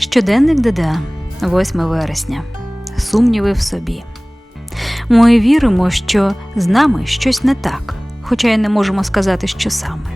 Щоденник ДДА, 8 вересня. Сумніви в собі. Ми віримо, що з нами щось не так, хоча й не можемо сказати, що саме.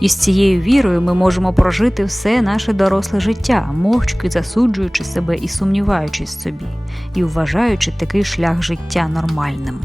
І з цією вірою ми можемо прожити все наше доросле життя, мовчки засуджуючи себе і сумніваючись собі, і вважаючи такий шлях життя нормальним.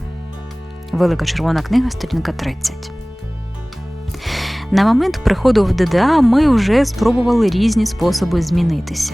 Велика червона книга, сторінка 30. На момент приходу в ДДА ми вже спробували різні способи змінитися.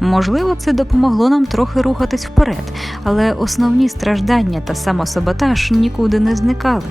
Можливо, це допомогло нам трохи рухатись вперед, але основні страждання та самосаботаж нікуди не зникали.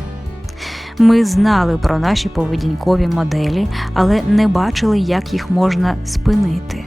Ми знали про наші поведінкові моделі, але не бачили, як їх можна спинити.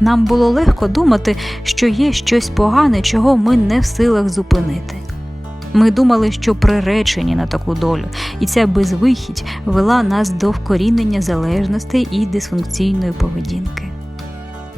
Нам було легко думати, що є щось погане, чого ми не в силах зупинити. Ми думали, що приречені на таку долю, і ця безвихідь вела нас до вкорінення залежностей і дисфункційної поведінки.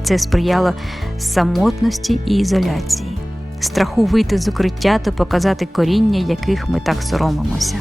Це сприяло самотності і ізоляції, страху вийти з укриття та показати коріння, яких ми так соромимося.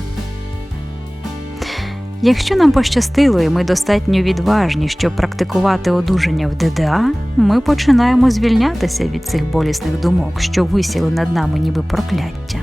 Якщо нам пощастило і ми достатньо відважні, щоб практикувати одужання в ДДА, ми починаємо звільнятися від цих болісних думок, що висіли над нами ніби прокляття.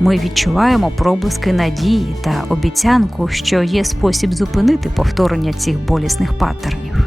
Ми відчуваємо проблиски надії та обіцянку, що є спосіб зупинити повторення цих болісних паттернів.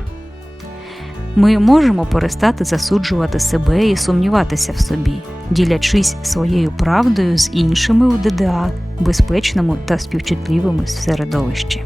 Ми можемо перестати засуджувати себе і сумніватися в собі, ділячись своєю правдою з іншими у ДДА, безпечному та співчутливому середовищі.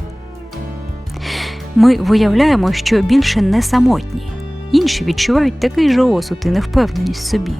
Ми виявляємо, що більше не самотні. Інші відчувають такий же осуд і невпевненість в собі,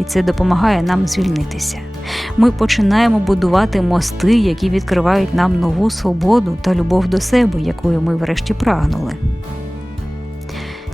і це допомагає нам звільнитися. Ми починаємо будувати мости, які відкривають нам нову свободу та любов до себе, якою ми врешті прагнули.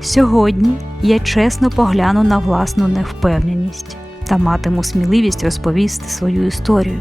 Сьогодні я чесно погляну на власну невпевненість та матиму сміливість розповісти свою історію.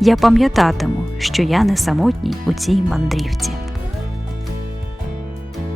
Я пам'ятатиму, що я не самотній у цій мандрівці.